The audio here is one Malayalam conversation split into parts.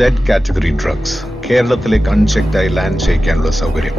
സെഡ് കാറ്റഗറി ഡ്രഗ്സ് കേരളത്തിലെ കൺചെക്റ്റായി ലാൻഡ് ചെയ്യിക്കാനുള്ള സൗകര്യം.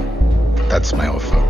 ദാറ്റ്സ് മൈ ഓഫർ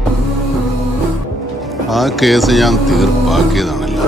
ആ കേസ് ഞാൻ തീർപ്പാക്കിയതാണല്ലോ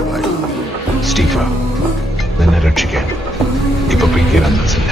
സ്റ്റീഫ നിന്നെ രക്ഷിക്കാൻ ഇപ്പൊ പി കെ രമദാസില്ല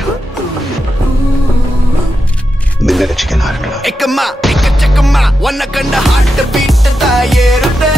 നിന്നെ രക്ഷിക്കാൻ ആരുണ്ട് കണ്ട ഹാർട്ട് ബീറ്റ് തായേറുതേ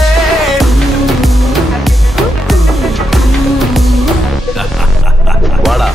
വാടാ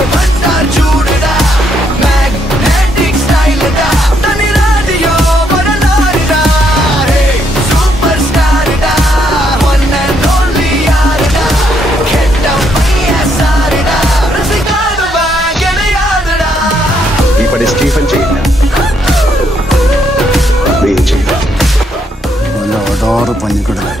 നല്ല ഒടാറ് പഞ്ഞിക്കടലായി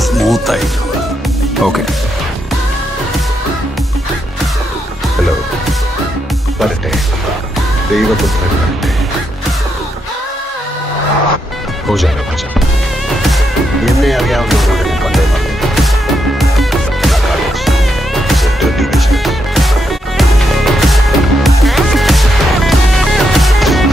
സ്മൂത്തായിരിക്കും ഓക്കെ. ഹലോ. വരട്ടെ. ദൈവപുത്രൻ വരട്ടെ. പൂജാര പൂജ എന്നെ അറിയാവുന്നവരോട്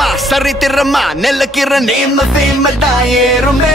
திறமா? சரி திறமா? நிலக்கிற நேம ஃபேம தாயேறுமே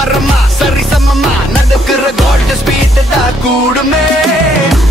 அறமா? சரி சமமா? நடக்கிற கோல்டு ஸ்பீட் தான் கூடுமே.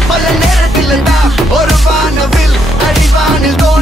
பல நேரத்தில் தான் ஒரு வானவில் அடிவானில் தோ